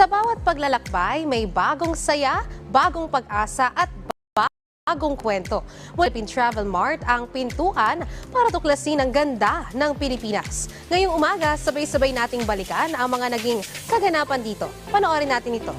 Sa bawat paglalakbay, may bagong saya, bagong pag-asa at bagong kwento. Philippine Travel Mart ang pintuan para tuklasin ang ganda ng Pilipinas. Ngayong umaga, sabay-sabay nating balikan ang mga naging kaganapan dito. Panoorin natin ito.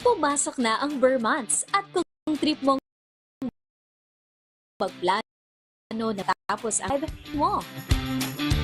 Pumasok na ang Burr months at kung trip mong magplano natapos ang mo.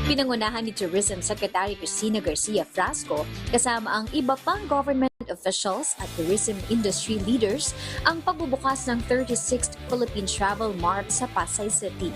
Pinangunahan ni Tourism Secretary Cristina Garcia Frasco kasama ang iba pang government officials at tourism industry leaders ang pagbubukas ng 36th Philippine Travel Mart sa Pasay City.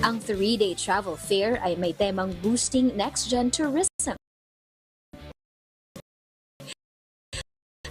Ang three-day travel fair ay may temang boosting next-gen tourism.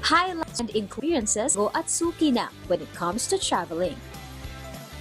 Highlights and experiences go at suki na when it comes to traveling.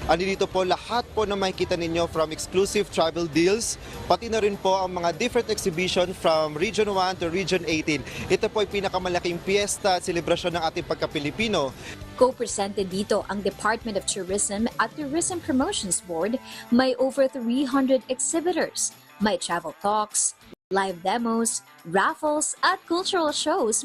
Ano dito po lahat po na makikita ninyo from exclusive travel deals, pati na rin po ang mga different exhibition from Region 1 to Region 18. Ito po ay pinakamalaking piyesta at selebrasyon ng ating pagka-Pilipino. Co-presented dito ang Department of Tourism at Tourism Promotions Board. May over 300 exhibitors. May travel talks, live demos, raffles at cultural shows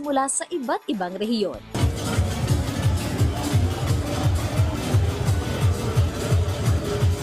mula sa iba't ibang rehiyon.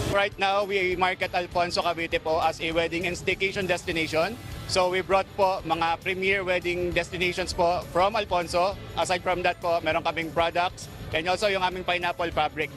Right now, we market Alfonso Cavite po as a wedding and staycation destination. So we brought po mga premier wedding destinations po from Alfonso. Aside from that po, meron kaming products and also yung aming pineapple fabric.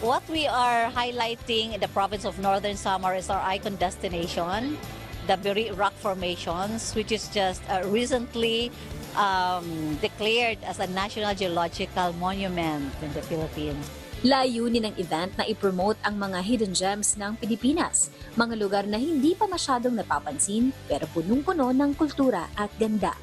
What we are highlighting in the province of Northern Samar is our icon destination, the Buri Rock Formations, which is just uh, recently um, declared as a National Geological Monument in the Philippines. Layunin ng event na ipromote ang mga hidden gems ng Pilipinas, mga lugar na hindi pa masyadong napapansin pero punong-puno ng kultura at ganda.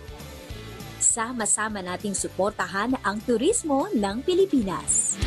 Sama-sama nating suportahan ang turismo ng Pilipinas.